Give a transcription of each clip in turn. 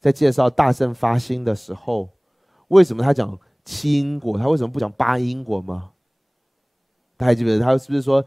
在介绍大圣发心的时候，为什么他讲七因果，他为什么不讲八因果吗？大家还记不记得他是不是说，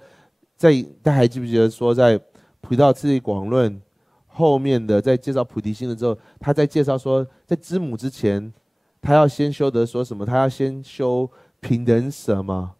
在大家还记不记得说在《菩提道次第广论》后面的在介绍菩提心的时候，他在介绍说，在知母之前，他要先修得说什么？他要先修平等舍吗？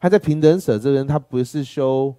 他在平等舍这边，他不是修，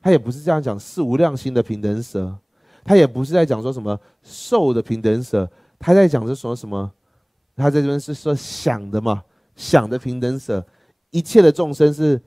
他也不是这样讲四无量心的平等舍，他也不是在讲说什么受的平等舍，他在讲是说什么？他在这边是说想的嘛，想的平等舍，一切的众生是。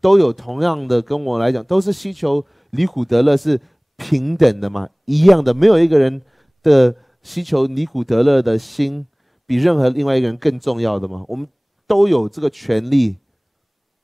都有同样的，跟我来讲，都是希求离苦得乐，是平等的嘛，一样的，没有一个人的希求离苦得乐的心比任何另外一个人更重要的嘛。我们都有这个权利，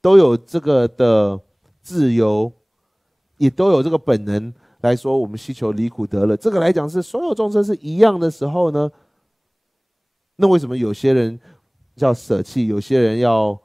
都有这个的自由，也都有这个本能来说，我们希求离苦得乐。这个来讲是所有众生是一样的时候呢，那为什么有些人要舍弃，有些人要？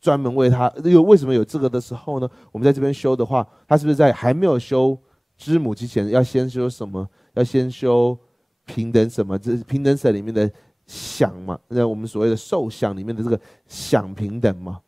专门为他，又为什么有这个的时候呢？我们在这边修的话，他是不是在还没有修知母之前，要先修什么？要先修平等什么？这是平等舍里面的想嘛？那我们所谓的受想里面的这个想平等嘛？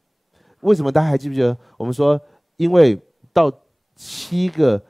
为什么大家还记不记得？我们说，因为到七个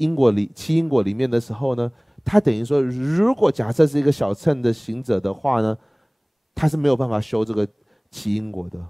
因果里，七因果里面的时候呢，他等于说，如果假设是一个小乘的行者的话呢，他是没有办法修这个七因果的。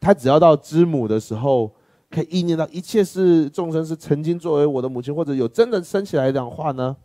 他只要到知母的时候，可以意念到一切是众生是曾经作为我的母亲，或者有真的生起来的话呢，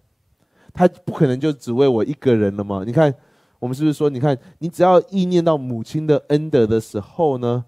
他不可能就只为我一个人了嘛？你看，我们是不是说，你看，你只要意念到母亲的恩德的时候呢，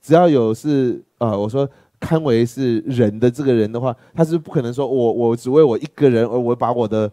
只要有是啊，我说堪为是人的这个人的话，他是不可能说我我只为我一个人，而我把我的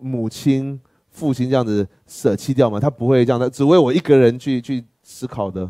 母亲、父亲这样子舍弃掉嘛？他不会这样的，只为我一个人去去思考的。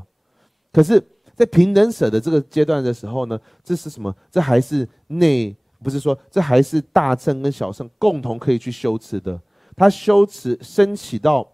可是，在平等舍的这个阶段的时候呢，这是什么？这还是内，不是说这还是大乘跟小乘共同可以去修持的。他修持升起到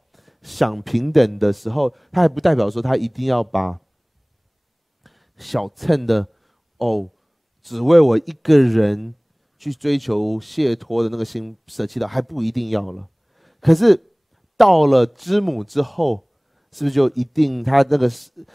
想平等的时候，他还不代表说他一定要把小乘的哦，只为我一个人去追求解脱的那个心舍弃了，还不一定要了。可是到了知母之后。是不是就一定他那个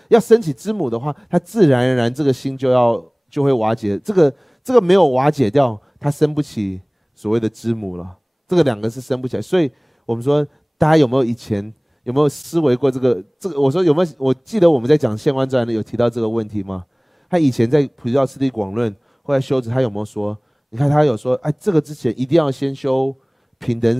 要升起知母的话，他自然而然这个心就要就会瓦解。这个这个没有瓦解掉，他生不起所谓的知母了。这个两个是生不起来。所以我们说，大家有没有以前有没有思维过这个？这个我说有没有？我记得我们在讲《现观传》有提到这个问题吗？他以前在《普教次第广论》后来修持，他有没有说？你看他有说，哎，这个之前一定要先修平等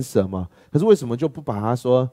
舍嘛？可是为什么就不把他说？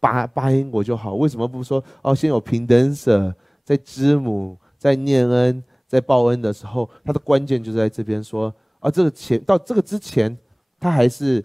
八八因果就好，为什么不说哦？先有平等舍，在知母，在念恩，在报恩的时候，他的关键就在这边说啊，这个前到这个之前，他还是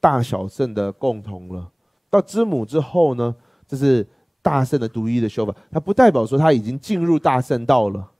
大小圣的共同了。到知母之后呢，就是大圣的独一的修法，它不代表说他已经进入大圣道了。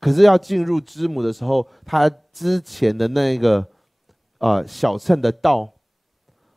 可是要进入知母的时候，他之前的那个啊小乘的道，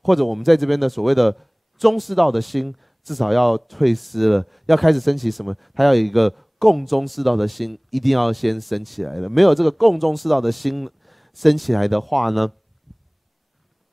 或者我们在这边的所谓的。中师道的心至少要退失了，要开始升起什么？他要有一个共中师道的心，一定要先升起来了。没有这个共中师道的心升起来的话呢，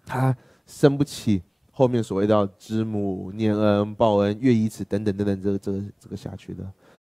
他升不起后面所谓到知母、念恩、报恩、乐以此等等等等，这个这个这个下去的。